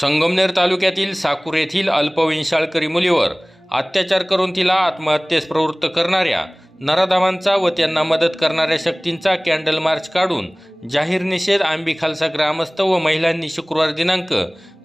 संगमनेर तालुक्यातील साकूर येथील अल्पवयीन मुलीवर अत्याचार करून तिला आत्महत्येस प्रवृत्त करणाऱ्या नराधामांचा व त्यांना मदत करणाऱ्या शक्तींचा कॅन्डल मार्च काढून जाहीर निषेध आंबी खालसा ग्रामस्थ व महिलांनी शुक्रवार दिनांक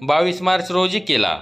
बावीस मार्च रोजी केला.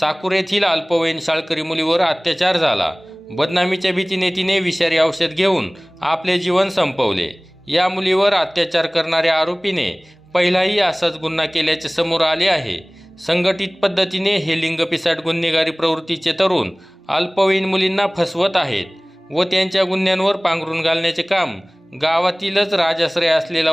साकूर येथील अल्पवयीन शाळकरी मुलीवर अत्याचार झाला. बदनामीच्या भीतीने तिने विषारी औषध घेऊन आपले जीवन संपवले. या मुलीवर अत्याचार करणाऱ्या आरोपीने पहिलाही असाच गुन्हा केल्याचे समोर आले आहे. संघटित पद्धतीने हे लिंगपिसाट गुन्हेगारी प्रवृत्तीचे तरुण अल्पवयीन मुलींना फसवत आहेत व त्यांच्या गुन्ह्यांवर पांघरून घालण्याचे काम गावातीलच राजाश्रय असलेला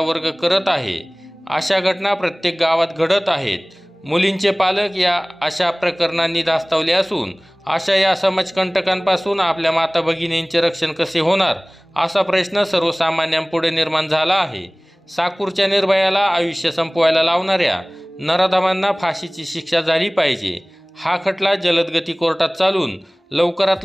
वर्ग करत आहे. अशा घटना प्रत्येक गावात घडत आहेत. मुलींचे पालक या अशा प्रकरणांनी धास्तावले असून अशा या समाजकंटकांपासून आपल्या माता भगिनींचे रक्षण कसे होणार असा प्रश्न सर्वसामान्यांपुढे निर्माण झाला आहे. साकूरच्या निर्भयाला आयुष्य संपवायला लावणाऱ्या नराधमांना फाशीची शिक्षा झाली पाहिजे. हा खटला जलदगती कोर्टात चालून लवकरात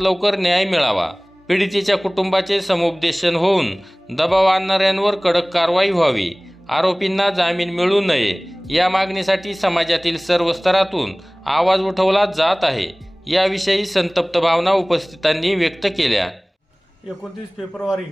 लवकर न्याय मिळावा. पीडितेच्या कुटुंबाचे समुपदेशन होऊन दबाव आणणाऱ्यांवर कडक कारवाई व्हावी. आरोपींना जामीन मिळू नये. या मागणीसाठी समाजातील सर्व स्तरातून आवाज उठवला जात आहे. याविषयी संतप्त भावना उपस्थितांनी व्यक्त केल्या. एकोणतीस फेब्रुवारी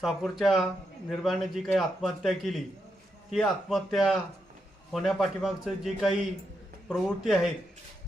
सापूरच्या निर्भयाने जी काही आत्महत्या केली ती आत्महत्या होण्यापाठीमागचं जे काही प्रवृत्ती आहेत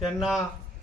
त्यांना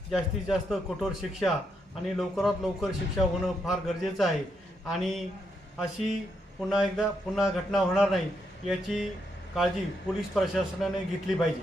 जास्तीत जास्त कठोर शिक्षा आणि लवकरात लवकर शिक्षा होणं फार गरजेचं आहे. आणि अशी पुन्हा एकदा पुन्हा घटना होणार नाही याची काळजी पोलीस प्रशासनाने घेतली पाहिजे.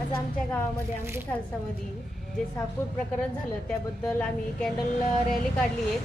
आज आमच्या गावामध्ये आमच्या खालसामध्ये जे साकूर प्रकरण झालं त्याबद्दल आम्ही कॅन्डल रॅली काढली आहे.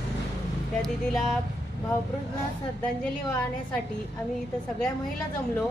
त्या दिदीला भावपूर्ण श्रद्धांजली वाहण्यासाठी आम्ही इथं सगळ्या महिला जमलो.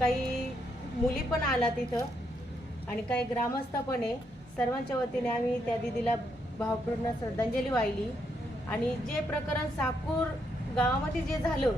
काही मुली पण आला तिथं. आणि काही ग्रामस्थ पण आहे. सर्वांच्या वतीने आम्ही त्या दिदीला भावपूर्ण श्रद्धांजली वाहिली. आणि जे प्रकरण साकूर गावामध्ये जे झालं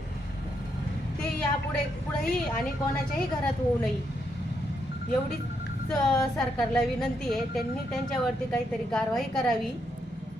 ते यापुढे पुढेही आणि कोणाच्याही घरात होऊ नये. एवढीच सरकारला विनंती आहे. त्यांनी त्यांच्यावरती काहीतरी कारवाई करावी.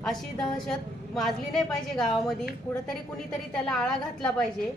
अशी दहशत माजली नाही पाहिजे गावामध्ये. कुठंतरी कुणीतरी त्याला आळा घातला पाहिजे.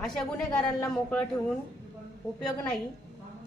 अशा गुन्हेगारांना मोकळं ठेवून उपयोग नाही.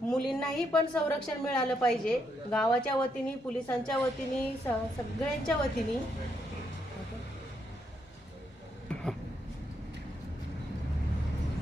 मुलींनाही पण संरक्षण मिळालं पाहिजे. गावाच्या वतीने पोलिसांच्या वतीने स- सगळ्यांच्या वतीने.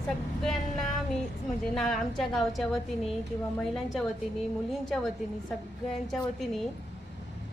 सगळ्यांना मी म्हणजे ना आमच्या गावच्या वतीने किंवा महिलांच्या वतीने मुलींच्या वतीने सगळ्यांच्या वतीने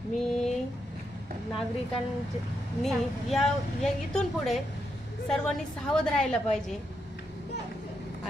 मी नागरिकांनी या या इथून पुढे सर्वांनी सावध राहायला पाहिजे.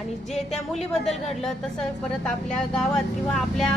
आणि जे त्या मुलीबद्दल घडलं तसं परत आपल्या गावात किंवा आपल्या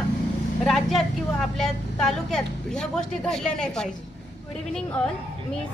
राज्यात किंवा आपल्या तालुक्यात ह्या गोष्टी घडल्या नाही पाहिजे. गुड इव्हिनिंग ऑल मी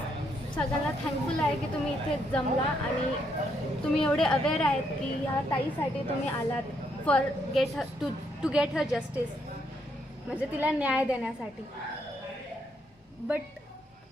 सगळ्यांना थँकफुल आहे की तुम्ही इथे जमला आणि तुम्ही एवढे अवेअर आहेत की ह्या ताईसाठी तुम्ही आलात for get her to to get her justice म्हणजे तिला न्याय देण्यासाठी. बट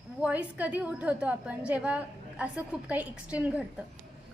व्हॉईस कधी उठवतो आपण? जेव्हा असं खूप काही एक्स्ट्रीम घडतं.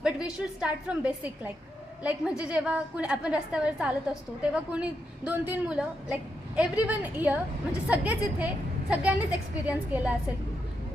But we should start from basic like like म्हणजे जेव्हा कुणी आपण रस्त्यावर चालत असतो तेव्हा कोणी दोन तीन मुलं लाईक एव्हरी वन इयर म्हणजे सगळेच इथे सगळ्यांनीच एक्सपिरियन्स केला असेल.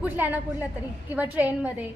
कुठल्या ना कुठल्या तरी किंवा ट्रेनमध्ये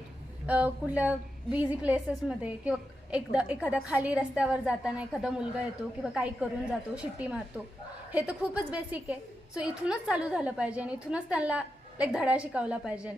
कुठल्या बिझी प्लेसेसमध्ये किंवा एकदा एखाद्या खाली रस्त्यावर जाताना एखादा मुलगा येतो किंवा काही करून जातो शिट्टी मारतो. हे तर खूपच बेसिक आहे. सो इथूनच चालू झालं पाहिजे आणि इथूनच त्यांना लाईक धडा शिकवला पाहिजे.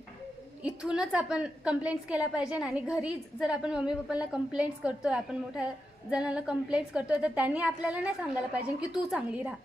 इथूनच आपण कंप्लेंट्स केल्या पाहिजे आणि घरी जर आपण मम्मी पप्पांना कंप्लेंट्स करतोय आपण मोठ्या जणांना कंप्लेंट्स करतोय तर त्यांनी आपल्याला नाही सांगायला पाहिजे की तू चांगली राहा.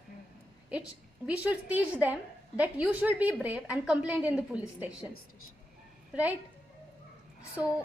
It's we should teach them that you should be brave and complaint in the police station right so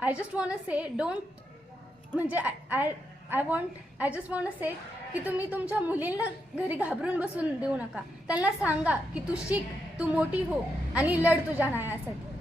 I just want say don't म्हणजे I I want I just want say की तुम्ही तुमच्या मुलींना घरी घाबरून बसून देऊ नका. त्यांना सांगा की तू शिक तू मोठी हो आणि लढ तुझ्या न्यायासाठी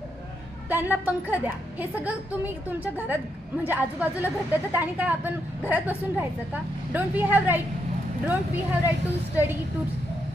त्यांना पंख द्या. हे सगळं तुम्ही तुमच्या घरात म्हणजे आजूबाजूला घडतं तर त्याने काय आपण घरात बसून राहायचं का? Don't we have right don't we have right to study to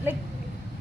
like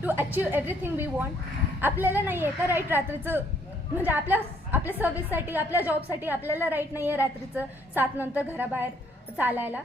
to achieve everything we want आपल्याला नाही आहे का राईट रात्रीचं? म्हणजे आपल्या आपल्या सर्व्हिससाठी आपल्या जॉबसाठी आपल्याला राईट नाही आहे रात्रीचं सात नंतर घराबाहेर चालायला?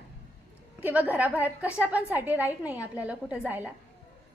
किंवा घराबाहेर कशा पण साठी राईट नाही आहे आपल्याला कुठं जायला?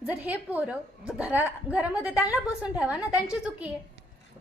जर हे पोरं जर घरा घरामध्ये त्यांना बसून ठेवा ना त्यांची चुकी आहे.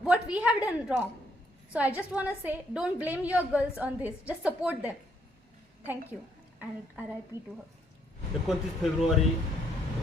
What we have done wrong. So I just want to say, don't blame your girls on this. Just support them. Thank you. And RIP to her. एकोणतीस फेब्रुवारी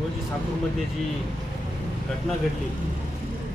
रोजी साकूरमध्ये जी घटना घडली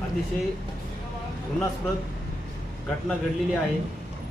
अतिशय घृणास्पद घटना घडलेली आहे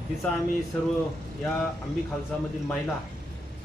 तिचा आम्ही सर्व या आंबी खालसामधील महिला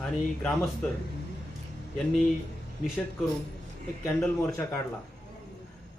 आणि ग्रामस्थ यांनी निषेध करून एक कॅन्डल मोर्चा काढला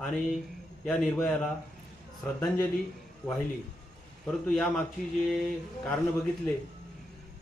आणि या निर्भयाला श्रद्धांजली वाहिली. परंतु यामागची जे कारणं बघितले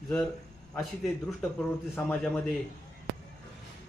जर अशी ते दृष्ट प्रवृत्ती समाजामध्ये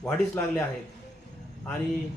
वाढीस लागले आहेत आणि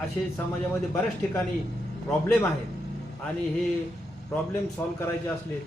असे समाजामध्ये बऱ्याच ठिकाणी प्रॉब्लेम आहेत आणि हे प्रॉब्लेम सॉल्व करायचे असले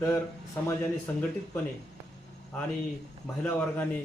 तर समाजाने संघटितपणे आणि महिला वर्गाने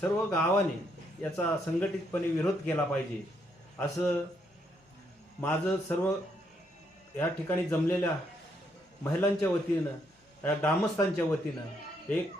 सर्व गावाने याचा संघटितपणे विरोध केला पाहिजे. असं माझं सर्व या ठिकाणी जमलेल्या महिलांच्या वतीनं या ग्रामस्थांच्या वतीनं एक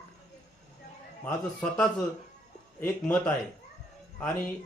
माझं स्वतःचं एक मत आहे. आणि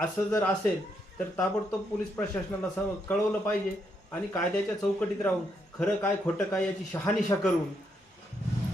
असं जर असेल तर ताबडतोब पोलीस प्रशासनाला सम कळवलं पाहिजे आणि कायद्याच्या चौकटीत राहून खरं काय खोटं काय याची शहानिशा करून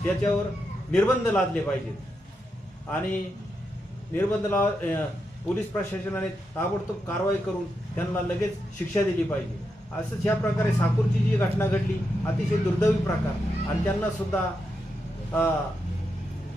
त्याच्यावर निर्बंध लादले पाहिजेत. आणि निर्बंध ला पोलीस प्रशासनाने ताबडतोब कारवाई करून त्यांना लगेच शिक्षा दिली पाहिजे. असंच ह्या प्रकारे साकूरची जी घटना घडली अतिशय दुर्दैवी प्रकार. आणि त्यांना सुद्धा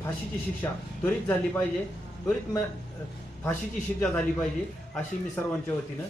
फाशीची शिक्षा त्वरित झाली पाहिजे. त्वरित म फाशीची शिक्षा झाली पाहिजे अशी मी सर्वांच्या वतीनं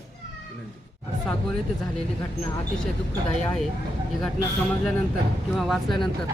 विनंती येथे झालेली घटना अतिशय दुःखदायी आहे. ही घटना समजल्यानंतर किंवा वाचल्यानंतर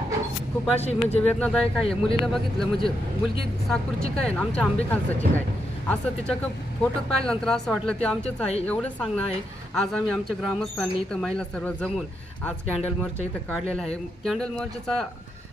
खूप अशी म्हणजे वेदनादायक आहे. मुलीला बघितलं म्हणजे मुलगी साकूरची काय आमच्या आंबे खालसाची काय असं तिच्याकडं फोटोत पाहिल्यानंतर असं वाटलं ते आमचेच आहे एवढंच सांगणं आहे. आज आम्ही आमच्या ग्रामस्थांनी इथं महिला सर्व जमून आज कॅन्डल मोर्चा इथं काढलेला आहे. कॅन्डल मोर्चाचा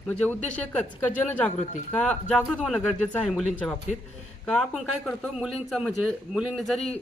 म्हणजे उद्देश एकच का जनजागृती का जागृत होणं गरजेचं आहे मुलींच्या बाबतीत? का आपण काय करतो? मुलींचा म्हणजे मुलींनी जरी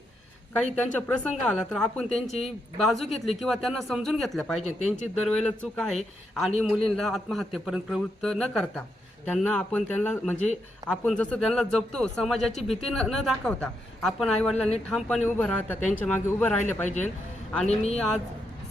काही त्यांचा प्रसंग आला तर आपण त्यांची बाजू घेतली किंवा त्यांना समजून घेतल्या पाहिजे. त्यांची दरवेळेला चूक आहे आणि मुलींना आत्महत्येपर्यंत प्रवृत्त न करता. त्यांना आपण त्यांना म्हणजे आपण जसं त्यांना जपतो समाजाची भीती न न दाखवता आपण आईवडिलांनी ठामपणे उभं राहता त्यांच्या मागे उभं राहिलं पाहिजे. आणि मी आज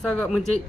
सगळं म्हणजे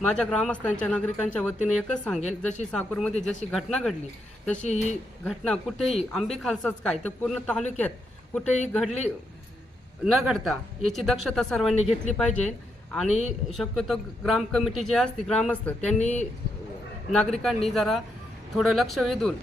माझ्या ग्रामस्थांच्या नागरिकांच्या वतीने एकच सांगेल जशी साकूरमध्ये जशी घटना घडली तशी ही घटना कुठेही आंबी खालसाच काय तर पूर्ण तालुक्यात कुठेही घडली न घडता याची दक्षता सर्वांनी घेतली पाहिजे. आणि शक्यतो ग्राम कमिटी जी असते ग्रामस्थ त्यांनी नागरिकांनी जरा थोडं लक्ष वेधून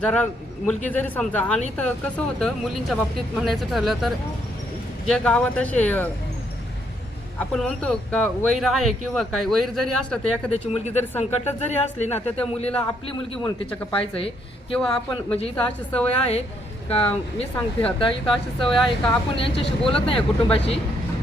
जरा मुलगी जरी समजा आणि तर कसं होतं मुलींच्या बाबतीत म्हणायचं ठरलं तर जे गावात असे आपण म्हणतो का वैर आहे किंवा काय वैर जरी असलं तर एखाद्याची मुलगी जरी संकटात जरी असली ना तर त्या मुलीला आपली मुलगी म्हणून तिच्याकडे पाहायचं आहे किंवा आपण म्हणजे इथं अशी सवय आहे का मी सांगते आता इथं अशी सवय आहे का आपण यांच्याशी बोलत नाही कुटुंबाशी.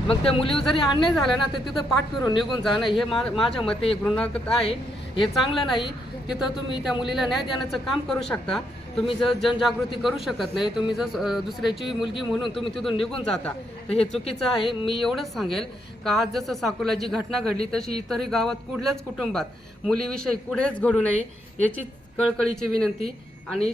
मग त्या मुलीवर जरी अन्याय झाला ना तर तिथं पाठ फिरून निघून जाणं हे मा माझ्या मते घृणागत आहे. हे चांगलं नाही. तिथं तुम्ही त्या मुलीला न्याय देण्याचं काम करू शकता. तुम्ही जर जनजागृती करू शकत नाही तुम्ही जर दुसऱ्याची मुलगी म्हणून तुम्ही तिथून निघून जाता तर हे चुकीचं आहे. मी एवढंच सांगेल का आज जसं साकोला जी घटना घडली तशी इतरही गावात कुठल्याच कुटुंबात मुलीविषयी कुठेच घडू नये याची कळकळीची विनंती. आणि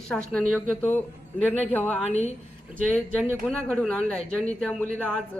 शासनाने योग्य तो निर्णय घ्यावा. आणि जे ज्यांनी गुन्हा घडवून आहे ज्यांनी त्या मुलीला आज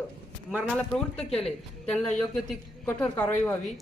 मरणाला प्रवृत्त केले. त्यांना योग्य ती कठोर कारवाई व्हावी.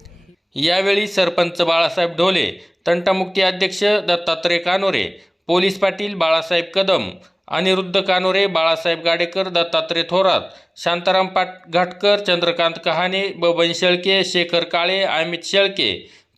यावेळी सरपंच बाळासाहेब ढोले तंटामुक्ती अध्यक्ष दत्तात्रय कानोरे पोलीस पाटील बाळासाहेब कदम अनिरुद्ध कानोरे बाळासाहेब गाडेकर दत्तात्रय थोरात शांताराम पाट घाटकर चंद्रकांत कहाणे बबन शेळके शेखर काळे अमित शेळके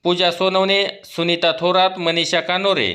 पूजा सोनवणे सुनीता थोरात मनीषा कानोरे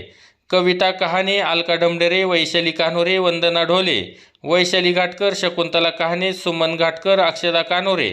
कविता कहाणे अलका डमडेरे वैशाली कान्होरे वंदना ढोले वैशाली घाटकर शकुंतला कहाणे सुमन घाटकर अक्षदा कानोरे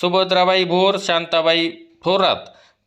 सुभद्राबाई भोर शांताबाई थोरात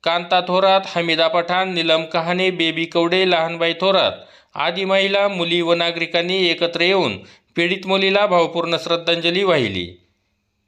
कांता थोरात हमीदा पठाण नीलम कहाणे बेबी कवडे लहानबाई थोरात आदी महिला मुली व नागरिकांनी एकत्र येऊन पीडित मुलीला भावपूर्ण श्रद्धांजली वाहिली.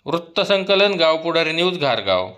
वृत्तसंकलन गाव पुढारी न्यूज घारगाव.